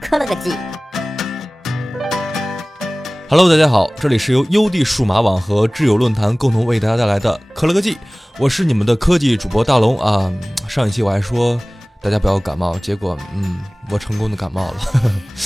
磕了个叽。Hello，大家好，这里是由优地数码网和智友论坛共同为大家带来的《科了个技》，我是你们的科技主播大龙啊。上一期我还说大家不要感冒，结果嗯，我成功的感冒了。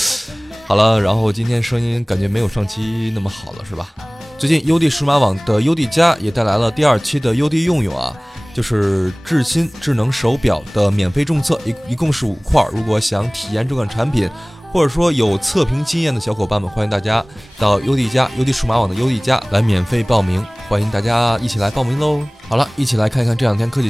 好了，然后今天声音感觉没有上期那么好了，是吧？最近优地数码网的优地家也带来了第二期的优地用用啊。就是智新智能手表的免费众测，一一共是五块。如果想体验这款产品，或者说有测评经验的小伙伴们，欢迎大家到优迪家、优迪数码网的优迪家来免费报名。欢迎大家一起来报名喽！好了，一起来看一看这两天科技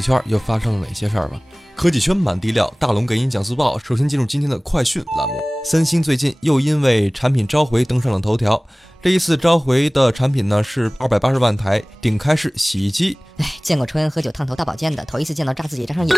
圈又发生了哪些事儿吧。科技圈满地料，大龙给您讲速报。首先进入今天的快讯栏目，三星最近又因为产品召回登上了头条。这一次召回的产品呢是二百八十万台顶开式洗衣机。哎，见过抽烟喝酒烫头大保健的，头一次见到扎自己扎上瘾。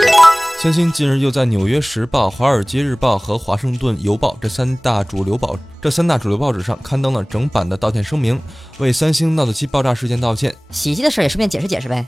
三星近日又在《纽约时报》《华尔街日报》和《华盛顿邮报》这三大主流报这三大主流报纸上刊登了整版的道歉声明，为三星 Note 7爆炸事件道歉。洗衣机的事也顺便解释解释呗。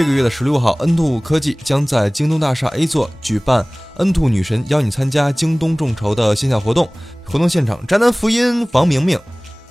这个月的十六号，N 兔科技将在京东大厦 A 座举办 N 兔女神邀你参加京东众筹的线下活动。活动现场，宅男福音王明明。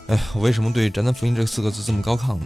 哎，我为什么对“宅男福音”这四个字这么高亢呢？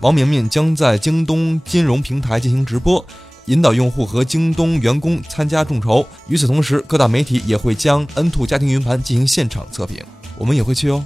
王明明将在京东金融平台进行直播，引导用户和京东员工参加众筹。与此同时，各大媒体也会将 N 兔家庭云盘进行现场测评，我们也会去哦。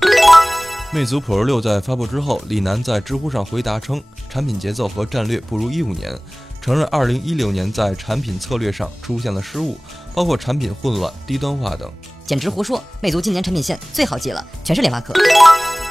魅族 Pro 六在发布之后，李楠在知乎上回答称，产品节奏和战略不如一五年，承认二零一六年在产品策略上出现了失误，包括产品混乱、低端化等。简直胡说！魅族今年产品线最好记了，全是联发科。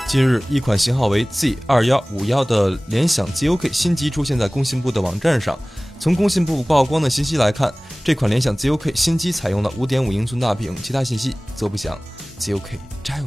近日，一款型号为 Z 二幺五幺的联想 ZOK 新机出现在工信部的网站上。从工信部曝光的信息来看，这款联想 ZOK 新机采用了五点五英寸大屏，其他信息则不详。ZOK 加油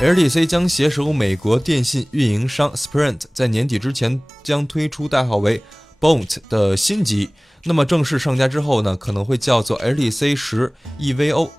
！LTC 将携手美国电信运营商 Sprint，在年底之前将推出代号为 Bolt 的新机。那么正式上架之后呢，可能会叫做 LTC 十 EVO。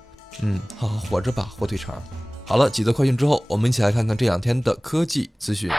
嗯，好好活着吧，火腿肠。好了，几则快讯之后，我们一起来看看这两天的科技资讯。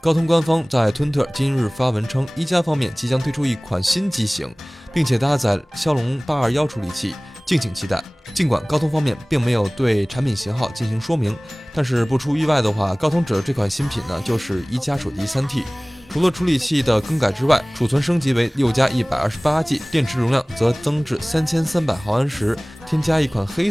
高通官方在 Twitter 今日发文称，一加方面即将推出一款新机型，并且搭载骁龙八二幺处理器。敬请期待。尽管高通方面并没有对产品型号进行说明，但是不出意外的话，高通指的这款新品呢，就是一加手机三 T。除了处理器的更改之外，储存升级为六加一百二十八 G，电池容量则增至三千三百毫安时，添加一款黑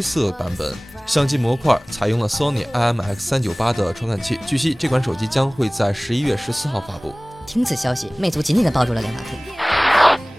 色版本。相机模块采用了 Sony IMX 三九八的传感器。据悉，这款手机将会在十一月十四号发布。听此消息，魅族紧紧地抱住了联发科。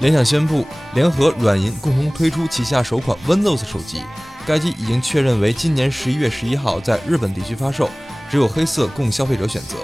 联想宣布联合软银共同推出旗下首款 Windows 手机，该机已经确认为今年十一月十一号在日本地区发售，只有黑色供消费者选择。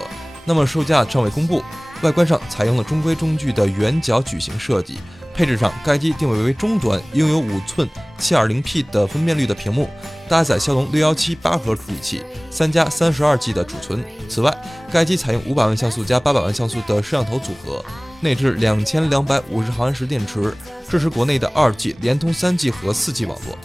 那么售价尚未公布。外观上采用了中规中矩的圆角矩形设计，配置上该机定位为中端，拥有五寸 720P 的分辨率的屏幕，搭载骁龙六幺七八核处理器，三加三十二 G 的储存。此外，该机采用五百万像素加八百万像素的摄像头组合。内置两千两百五十毫安时电池，支持国内的二 G 联通、三 G 和四 G 网络。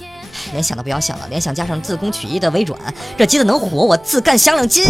联想的不要想了，联想加上自工取义的微软，这机子能火，我自干香冷金。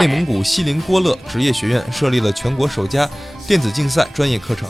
内蒙古锡林郭勒职业学院设立了全国首家电子竞赛专业课程。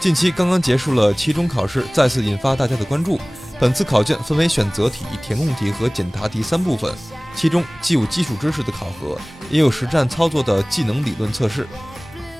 近期刚刚结束了期中考试，再次引发大家的关注。本次考卷分为选择题、填空题和简答题三部分，其中既有基础知识的考核，也有实战操作的技能理论测试。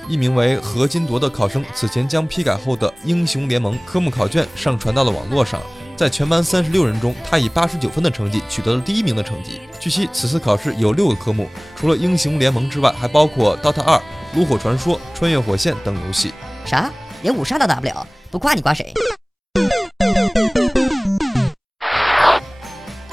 一名为何金铎的考生此前将批改后的《英雄联盟》科目考卷上传到了网络上，在全班三十六人中，他以八十九分的成绩取得了第一名的成绩。据悉，此次考试有六个科目，除了《英雄联盟》之外，还包括《DOTA 二》《炉火传说》《穿越火线》等游戏。啥？连五杀都打不了？不夸你夸谁？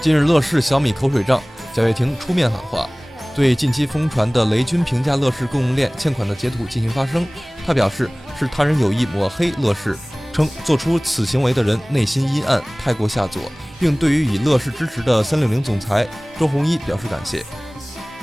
近日，乐视、小米口水仗，贾跃亭出面喊话。对近期疯传的雷军评价乐视供应链欠款的截图进行发声，他表示是他人有意抹黑乐视，称做出此行为的人内心阴暗，太过下作，并对于以乐视支持的三六零总裁周鸿祎表示感谢。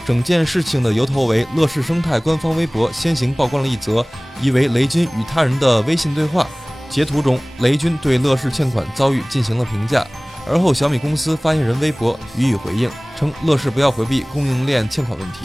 整件事情的由头为乐视生态官方微博先行曝光了一则疑为雷军与他人的微信对话，截图中雷军对乐视欠款遭遇进行了评价。而后，小米公司发言人微博予以回应，称乐视不要回避供应链欠款问题。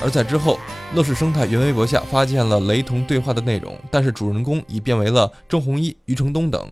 而在之后，乐视生态原微博下发现了雷同对话的内容，但是主人公已变为了周鸿祎、余承东等。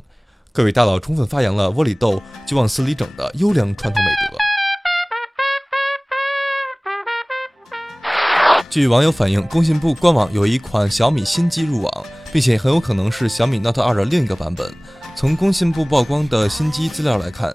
各位大佬充分发扬了窝里斗就往死里整的优良传统美德。据网友反映，工信部官网有一款小米新机入网，并且很有可能是小米 Note 2的另一个版本。从工信部曝光的新机资料来看，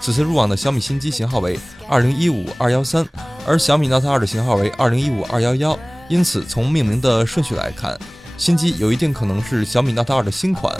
此次入网的小米新机型号为二零一五二幺三，而小米 Note 2的型号为二零一五二幺幺。因此，从命名的顺序来看，新机有一定可能是小米 Note 2的新款。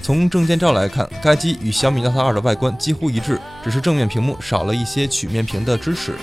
从证件照来看，该机与小米 Note 2的外观几乎一致，只是正面屏幕少了一些曲面屏的支持。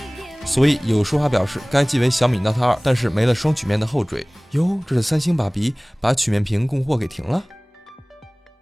所以有说法表示，该机为小米 Note 2，但是没了双曲面的后缀。哟，这是三星把鼻把曲面屏供货给停了。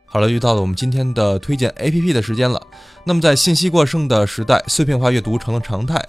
好了，又到了我们今天的推荐 APP 的时间了。那么在信息过剩的时代，碎片化阅读成了常态。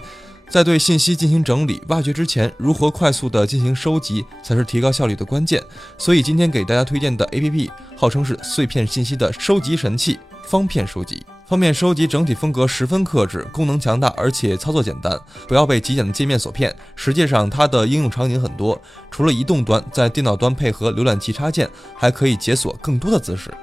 在对信息进行整理、挖掘之前，如何快速的进行收集，才是提高效率的关键。所以今天给大家推荐的 APP，号称是碎片信息的收集神器——方片收集。画面收集整体风格十分克制，功能强大，而且操作简单。不要被极简的界面所骗，实际上它的应用场景很多。除了移动端，在电脑端配合浏览器插件，还可以解锁更多的姿势。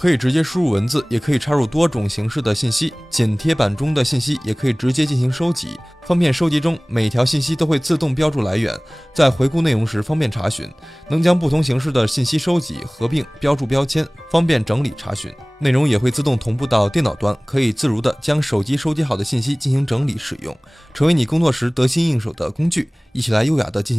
可以直接输入文字，也可以插入多种形式的信息。剪贴板中的信息也可以直接进行收集。方便收集中，每条信息都会自动标注来源，在回顾内容时方便查询。能将不同形式的信息收集、合并、标注标签，方便整理查询。内容也会自动同步到电脑端，可以自如的将手机收集好的信息进行整理使用，成为你工作时得心应手的工具。一起来优雅的进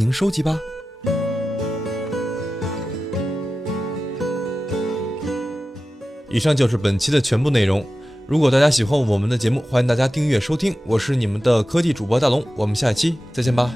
行收集吧。以上就是本期的全部内容。如果大家喜欢我们的节目，欢迎大家订阅收听。我是你们的科技主播大龙，我们下期再见吧。